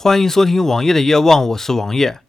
欢迎收听王爷的夜望，我是王爷。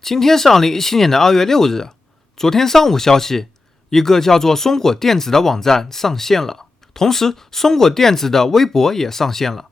今天是二零一七年的二月六日。昨天上午消息，一个叫做松果电子的网站上线了，同时松果电子的微博也上线了。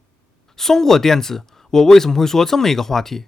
松果电子，我为什么会说这么一个话题？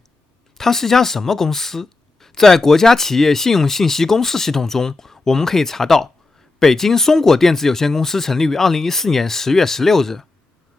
它是一家什么公司？在国家企业信用信息公示系统中，我们可以查到，北京松果电子有限公司成立于二零一四年十月十六日，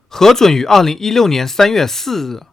核准于二零一六年三月四日。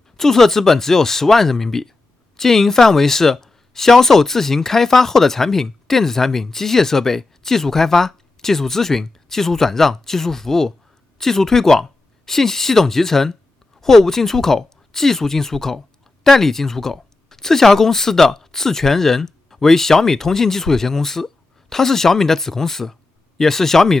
注册资本只有十万人民币，经营范围是销售自行开发后的产品、电子产品、机械设备、技术开发、技术咨询、技术转让、技术服务、技术推广、信息系统集成、货物进出口、技术进出口、代理进出口。这家公司的质权人为小米通信技术有限公司，它是小米的子公司，也是小米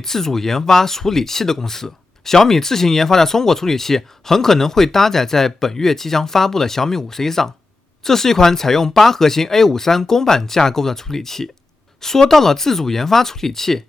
自主研发处理器的公司。小米自行研发的松果处理器很可能会搭载在本月即将发布的小米五 C 上。这是一款采用八核心 A 五三公版架构的处理器。说到了自主研发处理器，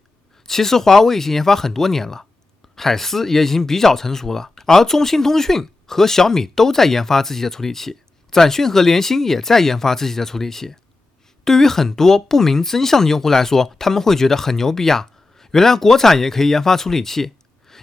其实华为已经研发很多年了，海思也已经比较成熟了，而中兴通讯和小米都在研发自己的处理器，展讯和联芯也在研发自己的处理器。对于很多不明真相的用户来说，他们会觉得很牛逼啊！原来国产也可以研发处理器。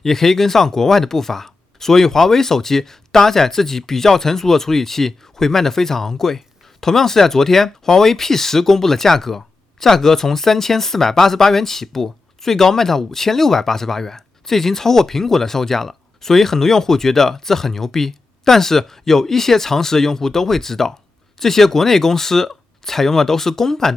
也可以跟上国外的步伐，所以华为手机搭载自己比较成熟的处理器会卖得非常昂贵。同样是在昨天，华为 P 十公布了价格，价格从三千四百八十八元起步，最高卖到五千六百八十八元，这已经超过苹果的售价了。所以很多用户觉得这很牛逼。但是有一些常识的用户都会知道，这些国内公司采用的都是公版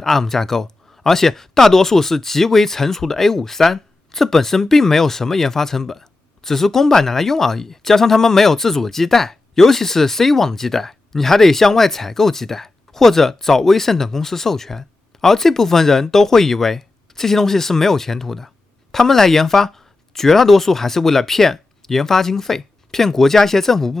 的 ARM 架构，而且大多数是极为成熟的 A 五三。这本身并没有什么研发成本，只是公版拿来用而已。加上他们没有自主的基带，尤其是 C 网的基带，你还得向外采购基带，或者找威盛等公司授权。而这部分人都会以为这些东西是没有前途的，他们来研发，绝大多数还是为了骗研发经费，骗国家一些政府部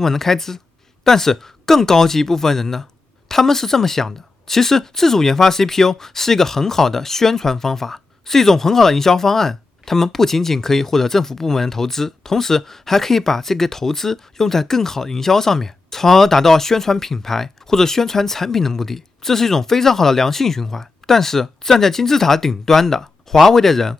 门的开支。但是更高级一部分人呢，他们是这么想的：其实自主研发 CPU 是一个很好的宣传方法，是一种很好的营销方案。他们不仅仅可以获得政府部门的投资，同时还可以把这个投资用在更好的营销上面，从而达到宣传品牌或者宣传产品的目的。这是一种非常好的良性循环。但是站在金字塔顶端的华为的人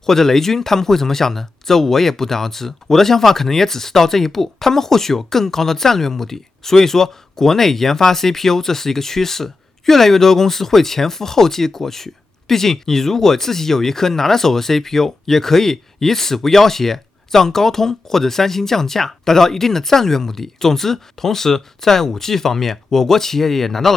或者雷军，他们会怎么想呢？这我也不得而知。我的想法可能也只是到这一步。他们或许有更高的战略目的。所以说，国内研发 CPU 这是一个趋势，越来越多的公司会前赴后继过去。毕竟，你如果自己有一颗拿得手的 CPU，也可以以此为要挟，让高通或者三星降价，达到一定的战略目的。总之，同时在 5G 方面，我国企业也拿到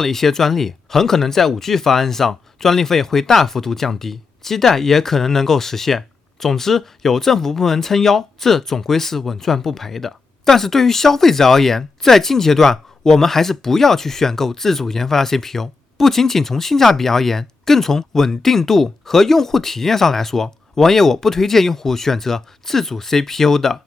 了一些专利，很可能在 5G 方案上，专利费会大幅度降低，基带也可能能够实现。总之，有政府部门撑腰，这总归是稳赚不赔的。但是对于消费者而言，在近阶段，我们还是不要去选购自主研发的 CPU。不仅仅从性价比而言，更从稳定度和用户体验上来说，王爷我不推荐用户选择自主 CPU 的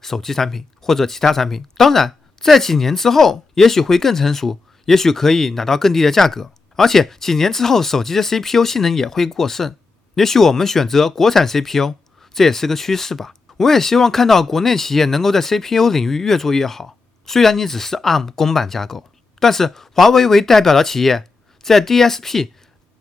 手机产品或者其他产品。当然，在几年之后，也许会更成熟，也许可以拿到更低的价格。而且几年之后，手机的 CPU 性能也会过剩，也许我们选择国产 CPU，这也是个趋势吧。我也希望看到国内企业能够在 CPU 领域越做越好。虽然你只是 ARM 公版架构，但是华为为代表的企业。在 DSP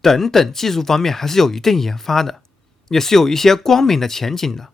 等等技术方面还是有一定研发的，也是有一些光明的前景的。